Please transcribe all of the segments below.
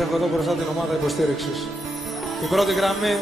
Έχω εδώ μπροστά την ομάδα υποστήριξης. Την πρώτη γραμμή,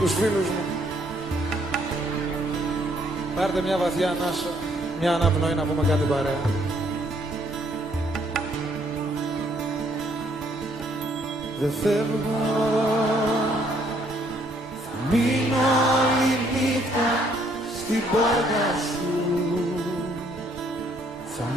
τους φίλους μου. Πάρτε μια βαθιά ανάσα, μια αναπνοή να πούμε κάτι παρέα. Δεν φεύγω, θα μείνω όλη νύχτα στην πόρτα σου.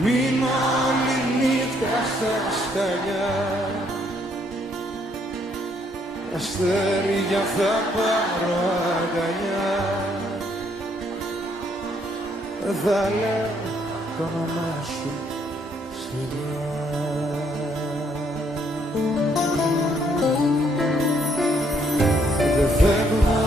Θα μείνω όλη νύχτα στα σκαλιά Αστέρια θα πάρω αγκαλιά. Θα λέω το όνομά σου σιγά Δεν φεύγω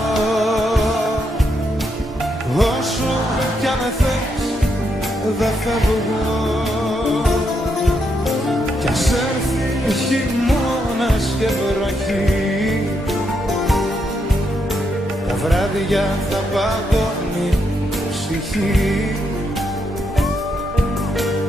όσο κι αν με θες δεν φεύγω κι ας έρθει χειμώνας και βροχή. Τα βράδια θα παγώνει ψυχή.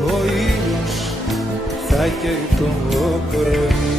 Ο ήλιος θα καίει το πρωί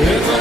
εδώ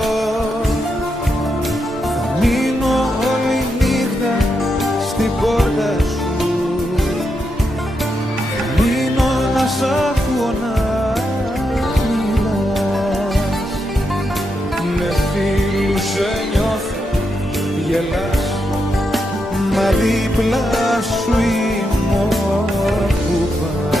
Μα δίπλα σου είμαι όπου πας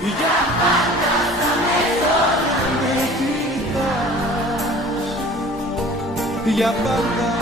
Για πάντα θα με κοιτάς Για πάντα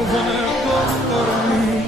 εδώ είναι το κορμί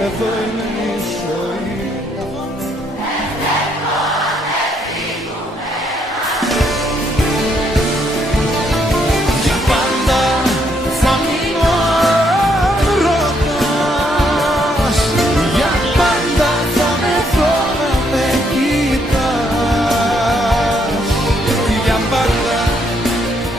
Εδώ είναι η ζωή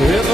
Beleza?